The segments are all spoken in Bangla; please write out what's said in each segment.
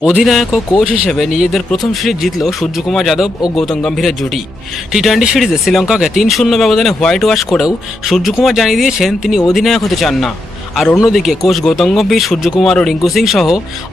অধিনায়ক ও কোচ হিসেবে নিজেদের প্রথম সিরিজ জিতল সূর্যকুমার যাদব ও গৌতম গম্ভীরের জুটি। টি টোয়েন্টি সিরিজে শ্রীলঙ্কাকে তিন শূন্য ব্যবধানে হোয়াইট ওয়াশ করেও সূর্যকুমার জানিয়ে দিয়েছেন তিনি অধিনায়ক হতে চান না। আর অন্যদিকে কোচ গৌতম গম্ভীর, সূর্যকুমার ও রিঙ্কু সিং সহ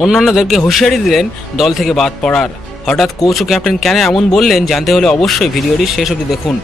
অন্যান্যদেরকে হুঁশিয়ারি দিলেন দল থেকে বাদ পড়ার। হঠাৎ কোচ ও ক্যাপ্টেন কেন এমন বললেন জানতে হলে অবশ্যই ভিডিওটি শেষ অবধি দেখুন।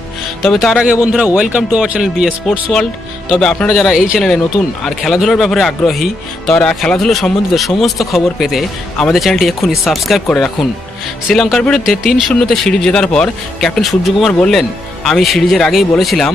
তবে তার আগে বন্ধুরা welcome to our channel B sports world তবে আপনারা যারা এই চ্যানেলে নতুন আর খেলাধুলার ব্যাপারে আগ্রহী, তারা খেলাধুলো সম্বন্ধিত সমস্ত খবর পেতে আমাদের চ্যানেলটি এক্ষুনি সাবস্ক্রাইব করে রাখুন। শ্রীলঙ্কার বিরুদ্ধে তিন শূন্যতে সিরিজ জেতার পর ক্যাপ্টেন সূর্যকুমার বললেন, আমি সিরিজের আগেই বলেছিলাম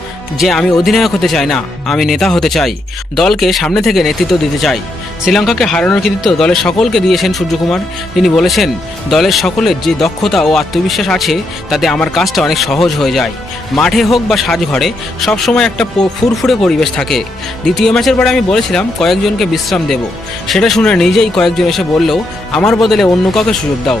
যে আমি অধিনায়ক হতে চাই না, আমি নেতা হতে চাই। দলকে সামনে থেকে নেতৃত্ব দিতে চাই। শ্রীলঙ্কাকে হারানোর কৃতিত্ব দলের সকলকে দিয়েছেন সূর্যকুমার। তিনি বলেছেন, দলের সকলের যে দক্ষতা ও আত্মবিশ্বাস আছে, তাতে আমার কাজটা অনেক সহজ হয়ে যায়। মাঠে হোক বা সাজঘরে, সবসময় একটা ফুরফুরে পরিবেশ থাকে। দ্বিতীয় ম্যাচের পরে আমি বলেছিলাম, কয়েকজনকে বিশ্রাম দেব। সেটা শুনে নিজেই কয়েকজন এসে বললেও, আমার বদলে অন্য কাউকে সুযোগ দাও।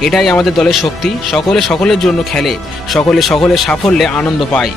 এটাই আমাদের দলের শক্তি। সকলে সকলের জন্য খেলে, সকলে সকলের সাফল্যে আনন্দ পায়।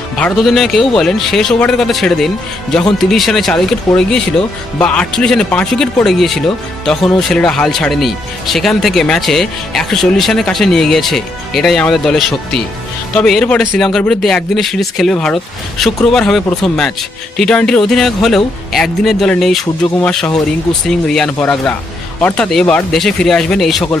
ভারত অধিনায়ক কেউ বলেন, শেষ ওভারের কথা ছেড়ে দিন। যখন তিরিশ রানে চার উইকেট পড়ে গিয়েছিল বা আটচল্লিশ রানে পাঁচ উইকেট পড়ে গিয়েছিল, তখনও ছেলেরা হাল ছাড়েনি। সেখান থেকে ম্যাচে একশো চল্লিশ রানের কাছে নিয়ে গিয়েছে। এটাই আমাদের দলের শক্তি। তবে এরপরে শ্রীলঙ্কার বিরুদ্ধে একদিনের সিরিজ খেলবে ভারত। শুক্রবার হবে প্রথম ম্যাচ। টি টোয়েন্টির অধিনায়ক হলেও একদিনের দলে নেই সূর্যকুমার সহ রিঙ্কু সিং, রিয়ান পরাগরা। অর্থাৎ এবার দেশে ফিরে আসবেন এই সকল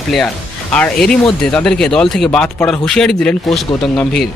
প্লেয়ার আর এরই মধ্যে তাদেরকে দল থেকে বাদ পড়ার হুঁশিয়ারি দিলেন কোচ গৌতম গম্ভীর।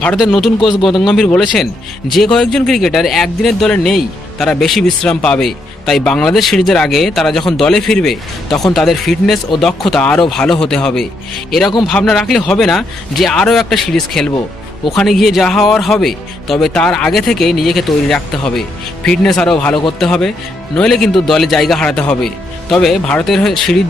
ভারতের নতুন কোচ গৌতম গম্ভীর বলেছেন, যে কয়েকজন ক্রিকেটার একদিনের দলে নেই, তারা বেশি বিশ্রাম পাবে। তাই বাংলাদেশ সিরিজের আগে তারা যখন দলে ফিরবে, তখন তাদের ফিটনেস ও দক্ষতা আরও ভালো হতে হবে। এরকম ভাবনা রাখলে হবে না যে আরও একটা সিরিজ খেলব। ওখানে গিয়ে যা হওয়ার হবে, তবে তার আগে থেকে নিজেকে তৈরি রাখতে হবে। ফিটনেস আরও ভালো করতে হবে, নইলে কিন্তু দলে জায়গা হারাতে হবে। তবে ভারতের হয়ে সিরিজ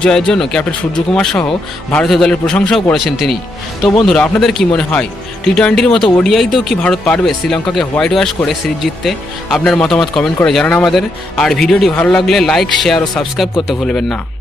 জয়ের জন্য ক্যাপ্টেন সূর্যকুমার সহ ভারতীয় দলের প্রশংসাও করেছেন তিনি। তো বন্ধুরা, আপনাদের কি মনে হয়? টি টোয়েন্টির মতো ওডিআইতেও কি ভারত পারবে শ্রীলঙ্কাকে হোয়াইট ওয়াশ করে সিরিজ জিততে? আপনার মতামত কমেন্ট করে জানান আমাদের। আর ভিডিওটি ভালো লাগলে লাইক, শেয়ার ও সাবস্ক্রাইব করতে ভুলবেন না।